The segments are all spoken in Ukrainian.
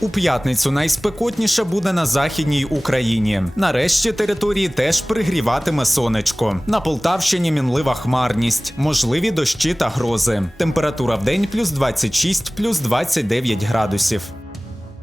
У п'ятницю найспекотніше буде на західній Україні. Нарешті території теж пригріватиме сонечко. На Полтавщині мінлива хмарність, можливі дощі та грози. Температура в день плюс 26, плюс 29 градусів.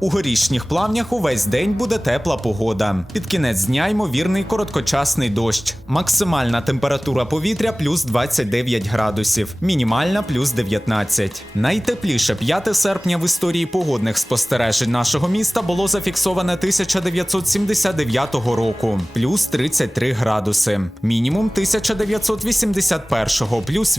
У горішніх плавнях увесь день буде тепла погода. Під кінець дня ймовірний короткочасний дощ. Максимальна температура повітря плюс 29 градусів, мінімальна плюс 19. Найтепліше 5 серпня в історії погодних спостережень нашого міста було зафіксоване 1979 року, плюс 33 градуси. Мінімум 1981 плюс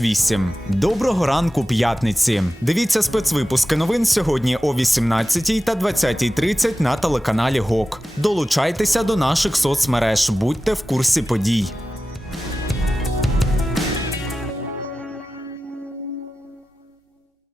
8. Доброго ранку п'ятниці. Дивіться спецвипуски новин сьогодні о 18 та 20.30 на телеканалі ГОК. Долучайтеся до наших соцмереж, будьте в курсі подій.